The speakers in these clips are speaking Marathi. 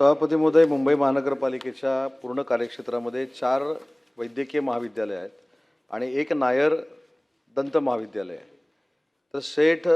सभापती महोदय मुंबई महानगरपालिकेच्या पूर्ण कार्यक्षेत्रामध्ये चार वैद्यकीय महाविद्यालय आहेत आणि एक नायर दंत महाविद्यालय आहे. तर सेठ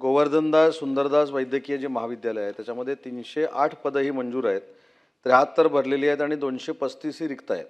गोवर्धनदास सुंदरदास वैद्यकीय जे महाविद्यालय आहे त्याच्यामध्ये तीनशे आठ पदं ही मंजूर आहेत. त्र्याहत्तर भरलेली आहेत आणि दोनशे पस्तीस ही रिक्त आहेत.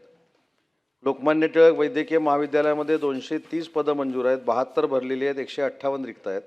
लोकमान्य टिळक वैद्यकीय महाविद्यालयामध्ये दोनशे तीस पदं मंजूर आहेत बहात्तर भरलेली आहेत एकशे अठ्ठावन्न रिक्त आहेत.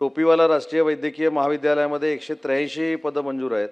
टोपीवाला राष्ट्रीय वैद्यकीय महाविद्यालयामध्ये एकशे त्र्याऐंशी पदं मंजूर आहेत.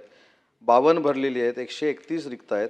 बावन्न भरलेली आहेत एकशे एकतीस रिक्त आहेत.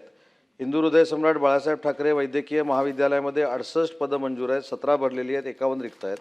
हिंदू हृदय सम्राट बाळासाहेब ठाकरे वैद्यकीय महाविद्यालयामध्ये अडसष्ट पदं मंजूर आहेत सतरा भरलेली आहेत एकावन्न रिक्त आहेत.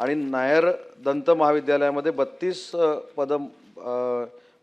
आणि नायर दंत महाविद्यालयामध्ये बत्तीस पदं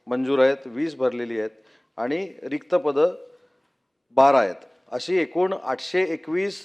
मंजूर आहेत वीस भरलेली आहेत. आणि रिक्त पदं बारा आहेत. अशी एकूण आठशे एकवीस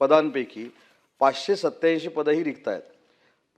पदांपैकी पाचशे सत्याऐंशी पदं ही रिक्त आहेत.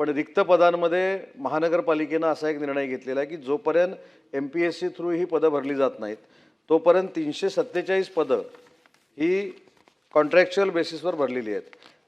पण रिक्त पदांमध्ये महानगरपालिकेनं असा एक निर्णय घेतलेला आहे की जोपर्यंत M P S C through ही पदं भरली जात नाहीत तोपर्यंत तीनशे सत्तेचाळीस पदं ही कॉन्ट्रॅक्च्युअल बेसिसवर भरलेली आहेत.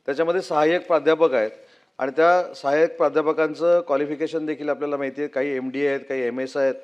त्याच्यामध्ये सहाय्यक प्राध्यापक आहेत आणि त्या सहाय्यक प्राध्यापकांचं क्वालिफिकेशन देखील आपल्याला माहिती आहे. काही एम डी आहेत काही एम एस आहेत.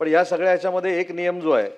पण या सगळ्या ह्याच्यामध्ये एक नियम जो आहे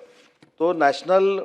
तो नॅशनल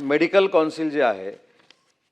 मेडिकल कौन्सिल जे आहे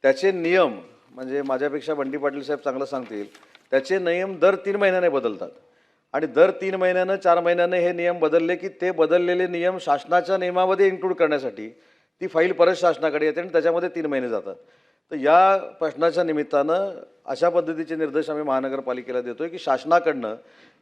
त्याचे नियम म्हणजे माझ्यापेक्षा बंटी पाटील साहेब चांगलं सांगतील त्याचे नियम दर तीन महिन्याने बदलतात. आणि दर तीन महिन्यानं चार महिन्याने हे नियम बदलले की ते बदललेले नियम शासनाच्या नियमामध्ये इन्क्लूड करण्यासाठी ती फाईल परत शासनाकडे येते आणि त्याच्यामध्ये तीन महिने जातात. तर या प्रश्नाच्या निमित्तानं अशा पद्धतीचे निर्देश आम्ही महानगरपालिकेला देतो आहे की शासनाकडनं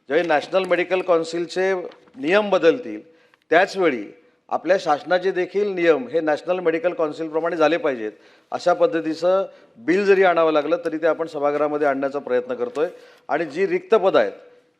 ज्यावेळी नॅशनल मेडिकल कौन्सिलचे नियम बदलतील त्याचवेळी आपल्या शासनाचे देखील नियम हे नॅशनल मेडिकल कौन्सिलप्रमाणे झाले पाहिजेत. अशा पद्धतीचं बिल जरी आणावं लागलं तरी ते आपण सभागृहामध्ये आणण्याचा प्रयत्न करतोय. आणि जी रिक्त पदं आहेत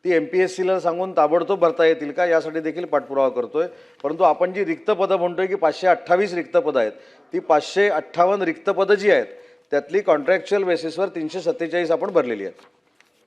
ती एम पी एस सीला सांगून ताबडतोब भरता येतील का यासाठी देखील पाठपुरावा करतोय. परंतु आपण जी रिक्त पदं म्हणतोय की पाचशे अठ्ठावीस रिक्त पदं आहेत ती पाचशे अठ्ठावन्न रिक्त पदं जी आहेत त्यातली कॉन्ट्रॅक्च्युअल बेसिसवर तीनशे सत्तेचाळीस आपण भरलेली आहेत.